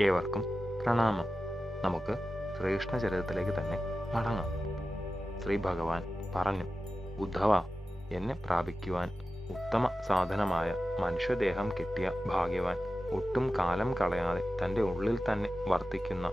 ഏവർക്കും പ്രണാമം. നമുക്ക് ശ്രീകൃഷ്ണ ചരിതത്തിലേക്ക് തന്നെ മടങ്ങാം. ശ്രീ ഭഗവാൻ പറഞ്ഞു ഉദ്ധവ എന്നെ പ്രാപിക്കുവാൻ ഉത്തമ സാധനമായ മനുഷ്യദേഹം കിട്ടിയ ഭാഗ്യവാൻ ഒട്ടും കാലം കളയാതെ തന്റെ ഉള്ളിൽ തന്നെ വർത്തിക്കുന്ന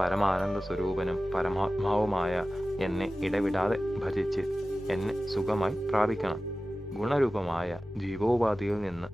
പരമാനന്ദ സ്വരൂപനും പരമാത്മാവുമായ എന്നെ ഇടവിടാതെ ഭജിച്ച് എന്നെ സുഖമായി പ്രാപിക്കണം. ഗുണരൂപമായ ജീവോപാധിയിൽ നിന്ന്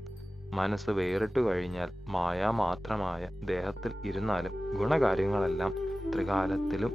മനസ്സ് വേറിട്ടു കഴിഞ്ഞാൽ മായാമാത്രമായ ദേഹത്തിൽ ഇരുന്നാലും ഗുണകാര്യങ്ങളെല്ലാം ത്രികാലത്തിലും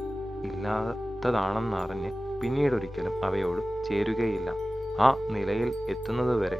ഇല്ലാത്തതാണെന്നറിഞ്ഞ് പിന്നീടൊരിക്കലും അവയോട് ചേരുകയില്ല. ആ നിലയിൽ എത്തുന്നതുവരെ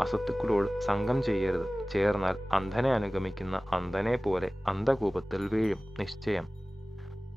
അസത്തുക്കളോട് സംഘം ചെയ്യരുത്. ചേർന്നാൽ അന്ധനെ അനുഗമിക്കുന്ന അന്ധനെ പോലെ അന്ധകൂപത്തിൽ വീഴും നിശ്ചയം.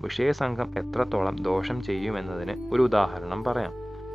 വിഷയസംഘം എത്രത്തോളം ദോഷം ചെയ്യുമെന്നതിന് ഒരു ഉദാഹരണം പറയാം.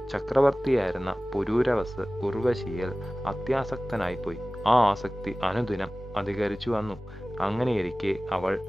ചക്രവർത്തിയായിരുന്ന പുരൂരവസ് ഉർവശിയിൽ അത്യാസക്തനായിപ്പോയി. ആ ആസക്തി അനുദിനം അധികരിച്ചു വന്നു. അങ്ങനെയിരിക്കെ അവൾ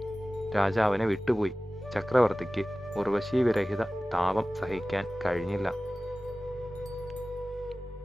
രാജാവിനെ വിട്ടുപോയി. ചക്രവർത്തിക്ക് ഉർവശി വിരഹിത താപം സഹിക്കാൻ കഴിഞ്ഞില്ല.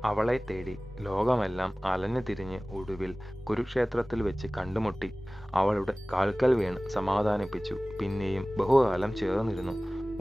അവളെ തേടി ലോകമെല്ലാം അലഞ്ഞു തിരിഞ്ഞ് ഒടുവിൽ കുരുക്ഷേത്രത്തിൽ വെച്ച് കണ്ടുമുട്ടി. അവളുടെ കാൽക്കൽ വീണ് സമാധാനിപ്പിച്ചു. പിന്നെയും ബഹുകാലം ചേർന്നിരുന്നു.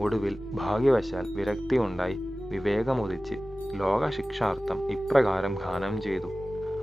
ഒടുവിൽ ഭാഗ്യവശാൽ വിരക്തി ഉണ്ടായി. വിവേകമുദിച്ച് ലോകശിക്ഷാർത്ഥം ഇപ്രകാരം ഗാനം ചെയ്തു.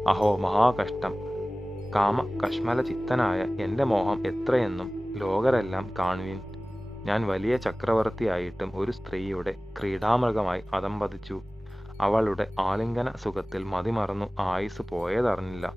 അഹോ മഹാകഷ്ടം. കാമ കഷ്മല ചിത്തനായ എന്റെ മോഹം എത്രയെന്നും ലോകരെല്ലാം കാണുവിൻ. ഞാൻ വലിയ ചക്രവർത്തിയായിട്ടും ഒരു സ്ത്രീയുടെ ക്രീഡാമൃഗമായി അതമ്പതിച്ചു അവളുടെ ആലിംഗന സുഖത്തിൽ മതിമറന്നു ആയുസ് പോയതറിഞ്ഞില്ല.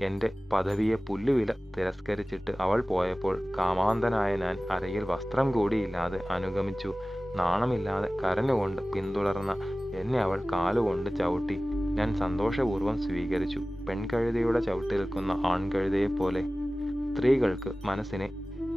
എന്റെ പദവിയെ പുല്ലുവില തിരസ്കരിച്ചിട്ട് അവൾ പോയപ്പോൾ കാമാന്തനായ ഞാൻ അരയിൽ വസ്ത്രം കൂടിയില്ലാതെ അനുഗമിച്ചു. നാണമില്ലാതെ കരഞ്ഞുകൊണ്ട് പിന്തുടർന്ന എന്നെ അവൾ കാലുകൊണ്ട് ചവിട്ടി. ഞാൻ സന്തോഷപൂർവം സ്വീകരിച്ചു. പെൺകഴുതയുടെ ചവിട്ടിൽക്കുന്ന ആൺകഴുതയെ പോലെ സ്ത്രീകൾക്ക് മനസ്സിനെ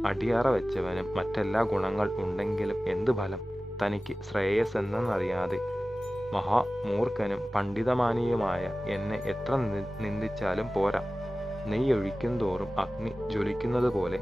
അടിയറ വെച്ചവനും മറ്റെല്ലാ ഗുണങ്ങൾ ഉണ്ടെങ്കിലും എന്ത് ഫലം? തനിക്ക് ശ്രേയസ് എന്നറിയാതെ മഹാമൂർഖനും പണ്ഡിതമാനിയുമായ എന്നെ എത്ര നിന്ദിച്ചാലും പോരാ. നെയ്യൊഴിക്കും തോറും അഗ്നി ജ്വലിക്കുന്നത് പോലെ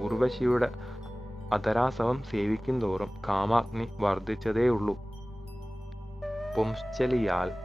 ഉർവശിയുടെ അതരാസവം സേവിക്കും തോറും കാമാഗ്നി വർദ്ധിച്ചതേയുള്ളൂ. പുംശ്ചലിയാൽ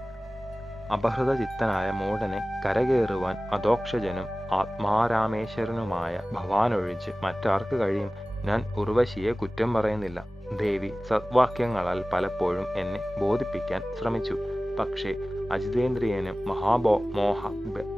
അപഹൃതചിത്തനായ മൂടനെ കരകയറുവാൻ അധോക്ഷജനും ആത്മാരാമേശ്വരനുമായ ഭവാനൊഴിച്ച് മറ്റാർക്ക് കഴിയും? ഞാൻ ഉർവശിയെ കുറ്റം പറയുന്നില്ല. ദേവി സദ്വാക്യങ്ങളാൽ പലപ്പോഴും എന്നെ ബോധിപ്പിക്കാൻ ശ്രമിച്ചു. പക്ഷേ അജിതേന്ദ്രിയനും മഹാബോ മോഹ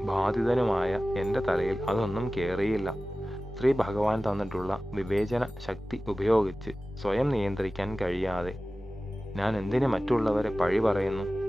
ബാധിതനുമായ എന്റെ തലയിൽ അതൊന്നും കയറിയില്ല ശ്രീ ഭഗവാൻ തന്നിട്ടുള്ള വിവേചന ശക്തി ഉപയോഗിച്ച് സ്വയം നിയന്ത്രിക്കാൻ കഴിയാതെ ഞാൻ എന്തിനു മറ്റുള്ളവരെ പഴി പറയുന്നു?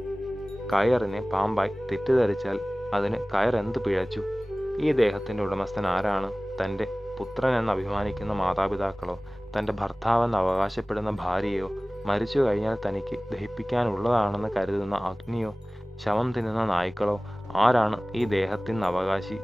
കയറിനെ പാമ്പായി തെറ്റിദ്ധരിച്ചാൽ അതിന് കയർ എന്ത് പിഴച്ചു? ഈ ദേഹത്തിന്റെ ഉടമസ്ഥൻ ആരാണ്? തന്റെ പുത്രൻ എന്ന് അഭിമാനിക്കുന്ന മാതാപിതാക്കളോ തന്റെ ഭർത്താവെന്ന് അവകാശപ്പെടുന്ന ഭാര്യയോ മരിച്ചു കഴിഞ്ഞാൽ തനിക്ക് ദഹിപ്പിക്കാനുള്ളതാണെന്ന് കരുതുന്ന അഗ്നിയോ ശവം തിന്നുന്ന നായ്ക്കളോ ആരാണ് ഈ ദേഹത്തിന് അവകാശി?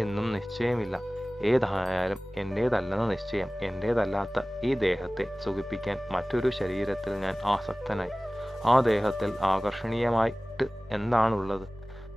എന്നും നിശ്ചയമില്ല. ഏതായാലും എന്റേതല്ലെന്ന നിശ്ചയം എന്റേതല്ലാത്ത ഈ ദേഹത്തെ സുഖിപ്പിക്കാൻ മറ്റൊരു ശരീരത്തിൽ ഞാൻ ആസക്തനായി. ആ ദേഹത്തിൽ ആകർഷണീയമായിട്ട് എന്താണുള്ളത്?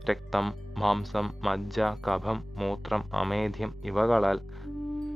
രക്തം മാംസം മജ്ജ കഭം മൂത്രം അമേധ്യം ഇവകളാൽ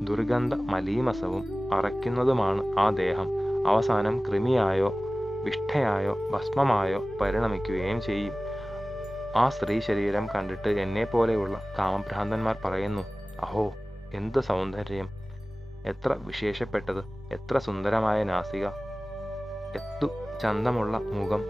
ദുർഗന്ധ മലീമസവും അറയ്ക്കുന്നതുമാണ് ആ ദേഹം. അവസാനം കൃമിയായോ വിഷ്ഠയായോ ഭസ്മമായോ പരിണമിക്കുകയും ചെയ്യും. ആ സ്ത്രീ ശരീരം കണ്ടിട്ട് എന്നെ പോലെയുള്ള കാമഭ്രാന്തന്മാർ പറയുന്നു അഹോ എന്ത് സൗന്ദര്യം! എത്ര വിശേഷപ്പെട്ടത്! എത്ര സുന്ദരമായ നാസിക! എത്തു ചന്തമുള്ള മുഖം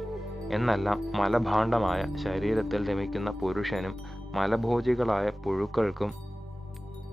എന്നല്ല മലഭാണ്ഡമായ ശരീരത്തിൽ രമിക്കുന്ന പുരുഷനും മലഭോജികളായ പുഴുക്കൾക്കും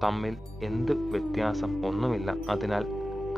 തമ്മിൽ എന്ത് വ്യത്യാസം ഒന്നുമില്ല. അതിനാൽ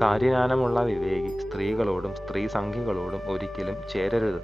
കാര്യജ്ഞാനമുള്ള വിവേകി സ്ത്രീകളോടും സ്ത്രീ സംഖ്യകളോടും ഒരിക്കലും ചേരരുത്.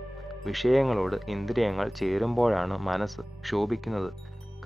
വിഷയങ്ങളോട് ഇന്ദ്രിയങ്ങൾ ചേരുമ്പോഴാണ് മനസ്സ് ക്ഷോഭിക്കുന്നത്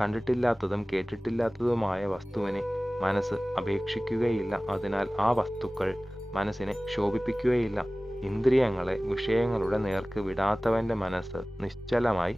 കണ്ടിട്ടില്ലാത്തതും കേട്ടിട്ടില്ലാത്തതുമായ വസ്തുവിനെ മനസ്സ് അപേക്ഷിക്കുകയില്ല. അതിനാൽ ആ വസ്തുക്കൾ മനസ്സിനെ ശോഭിപ്പിക്കുകയില്ല. ഇന്ദ്രിയങ്ങളെ വിഷയങ്ങളുടെ നേർക്ക് വിടാത്തവന്റെ മനസ്സ് നിശ്ചലമായി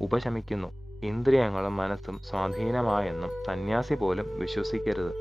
ഉപശമിക്കുന്നു. ഇന്ദ്രിയങ്ങളും മനസ്സും സ്വാധീനമായെന്നും സന്യാസി പോലും വിശ്വസിക്കരുത്.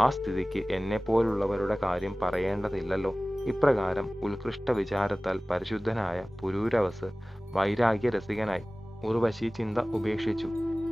ആ സ്ഥിതിക്ക് എന്നെപ്പോലുള്ളവരുടെ കാര്യം പറയേണ്ടതില്ലല്ലോ. ഇപ്രകാരം ഉത്കൃഷ്ട വിചാരത്താൽ പരിശുദ്ധനായ പുരൂരവസ് വൈരാഗ്യരസികനായി ഉർവശി ചിന്ത ഉപേക്ഷിച്ചു.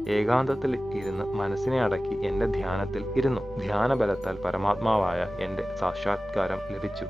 ഏകാന്തത്തിൽ ഇരുന്ന് മനസ്സിനെ അടക്കി എന്റെ ധ്യാനത്തിൽ ഇരുന്നു. ധ്യാനബലത്താൽ പരമാത്മാവായ എന്റെ സാക്ഷാത്കാരം ലഭിച്ചു.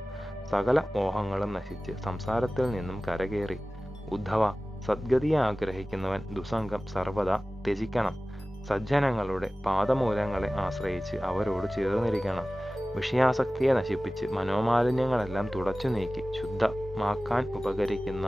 സകല മോഹങ്ങളും നശിച്ച് സംസാരത്തിൽ നിന്നും കരകയറി. ഉദ്ധവ സദ്ഗതിയെ ആഗ്രഹിക്കുന്നവൻ ദുസംഗം സർവദാ ത്യജിക്കണം. സജ്ജനങ്ങളുടെ പാദമൂലങ്ങളെ ആശ്രയിച്ച് അവരോട് ചേർന്നിരിക്കണം. വിഷയാസക്തിയെ നശിപ്പിച്ച് മനോമാലിന്യങ്ങളെല്ലാം തുടച്ചു നീക്കി ശുദ്ധമാക്കാൻ ഉപകരിക്കുന്ന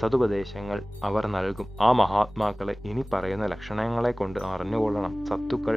സതുപദേശങ്ങൾ അവർ നൽകും. ആ മഹാത്മാക്കളെ ഇനി പറയുന്ന ലക്ഷണങ്ങളെ കൊണ്ട് അറിഞ്ഞുകൊള്ളണം. സത്തുക്കൾ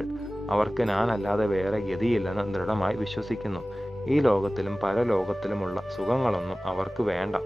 അവർക്ക് ഞാനല്ലാതെ വേറെ ഗതിയില്ലെന്ന് ദൃഢമായി വിശ്വസിക്കുന്നു. ഈ ലോകത്തിലും പരലോകത്തിലുമുള്ള സുഖങ്ങളൊന്നും അവർക്ക് വേണ്ട.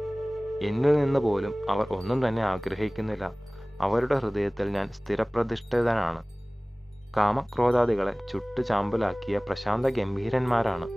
എന്നിൽ നിന്ന് പോലും അവർ ഒന്നും തന്നെ ആഗ്രഹിക്കുന്നില്ല. അവരുടെ ഹൃദയത്തിൽ ഞാൻ സ്ഥിരപ്രതിഷ്ഠിതനാണ്. കാമക്രോധാദികളെ ചുട്ടു ചാമ്പലാക്കിയ പ്രശാന്ത ഗംഭീരന്മാരാണ്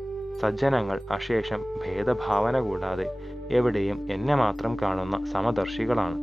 സജ്ജനങ്ങൾ അശേഷം ഭേദഭാവന കൂടാതെ എവിടെയും എന്നെ മാത്രം കാണുന്ന സമദർശികളാണ്.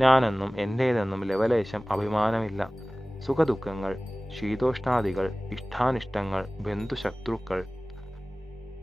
ഞാനെന്നും എന്റേതെന്നും ലവലേശം അഭിമാനമില്ല. സുഖദുഃഖങ്ങൾ ശീതോഷ്ണാദികൾ ഇഷ്ടാനിഷ്ടങ്ങൾ ബന്ധുശത്രുക്കൾ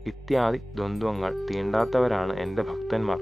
ഇത്യാദി ദ്വന്ദ്വങ്ങൾ തീണ്ടാത്തവരാണ് എന്റെ ഭക്തന്മാർ.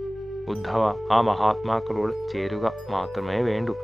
ഉദ്ധവ ആ മഹാത്മാക്കളോട് ചേരുക മാത്രമേ വേണ്ടൂ.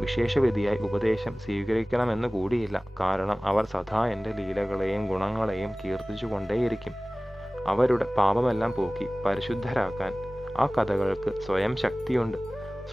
വിശേഷവിധിയായി ഉപദേശം സ്വീകരിക്കണമെന്ന് കൂടിയില്ല. കാരണം അവർ സദാ എന്റെ ലീലകളെയും ഗുണങ്ങളെയും കീർത്തിച്ചുകൊണ്ടേയിരിക്കും അവരുടെ പാപമെല്ലാം പോക്കി പരിശുദ്ധരാക്കാൻ ആ കഥകൾക്ക് സ്വയം ശക്തിയുണ്ട്.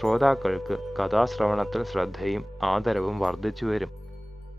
ശ്രോതാക്കൾക്ക് കഥാശ്രവണത്തിൽ ശ്രദ്ധയും ആദരവും വർദ്ധിച്ചു വരും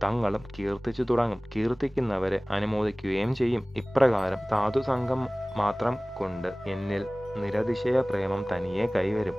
തങ്ങളും കീർത്തിച്ചു തുടങ്ങും. കീർത്തിക്കുന്നവരെ അനുമോദിക്കുകയും ചെയ്യും. ഇപ്രകാരം സാധുസംഘം മാത്രം കൊണ്ട് എന്നിൽ നിരതിശയ പ്രേമം തനിയെ കൈവരും.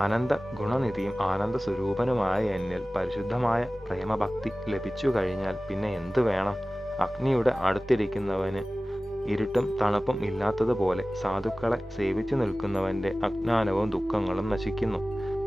അനന്ത ഗുണനിധിയും ആനന്ദ സ്വരൂപനുമായ എന്നിൽ പരിശുദ്ധമായ പ്രേമഭക്തി ലഭിച്ചു കഴിഞ്ഞാൽ പിന്നെ എന്തു വേണം? അഗ്നിയുടെ അടുത്തിരിക്കുന്നവന് ഇരുട്ടും തണുപ്പും ഇല്ലാത്തതുപോലെ സാധുക്കളെ സേവിച്ചു നിൽക്കുന്നവന്റെ അജ്ഞാനവും ദുഃഖങ്ങളും നശിക്കുന്നു.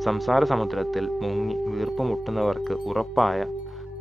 സംസാര സമുദ്രത്തിൽ മുങ്ങി വീർപ്പുമുട്ടുന്നവർക്ക് ഉറപ്പായ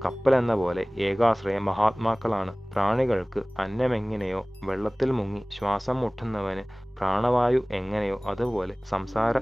കപ്പലെന്ന പോലെ ഏകാശ്രയ മഹാത്മാക്കളാണ്. പ്രാണികൾക്ക് അന്നമെങ്ങനെയോ വെള്ളത്തിൽ മുങ്ങി ശ്വാസം മുട്ടുന്നവന് പ്രാണവായു എങ്ങനെയോ അതുപോലെ സംസാര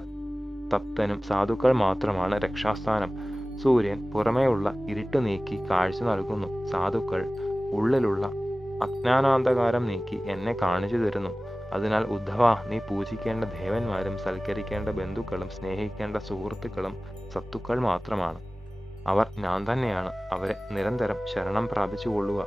തപ്തനും സാധുക്കൾ മാത്രമാണ് രക്ഷാസ്ഥാനം. സൂര്യൻ പുറമേയുള്ള ഇരുട്ട് നീക്കി കാഴ്ച നൽകുന്നു. സാധുക്കൾ ഉള്ളിലുള്ള അജ്ഞാനാന്ധകാരം നീക്കി എന്നെ കാണിച്ചു തരുന്നു. അതിനാൽ ഉദ്ധവ നീ പൂജിക്കേണ്ട ദേവന്മാരും സൽക്കരിക്കേണ്ട ബന്ധുക്കളും സ്നേഹിക്കേണ്ട സുഹൃത്തുക്കളും സത്തുക്കൾ മാത്രമാണ്. അവർ ഞാൻ തന്നെയാണ്. അവരെ നിരന്തരം ശരണം പ്രാപിച്ചുകൊള്ളുക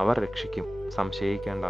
അവർ രക്ഷിക്കും. സംശയിക്കേണ്ട.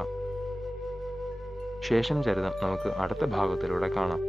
ശേഷം ചരിതം നമുക്ക് അടുത്ത ഭാഗത്തിലൂടെ കാണാം.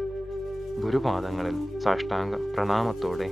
ഗുരുപാദങ്ങളിൽ സാഷ്ടാംഗ പ്രണാമത്തോടെ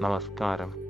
നമസ്കാരം.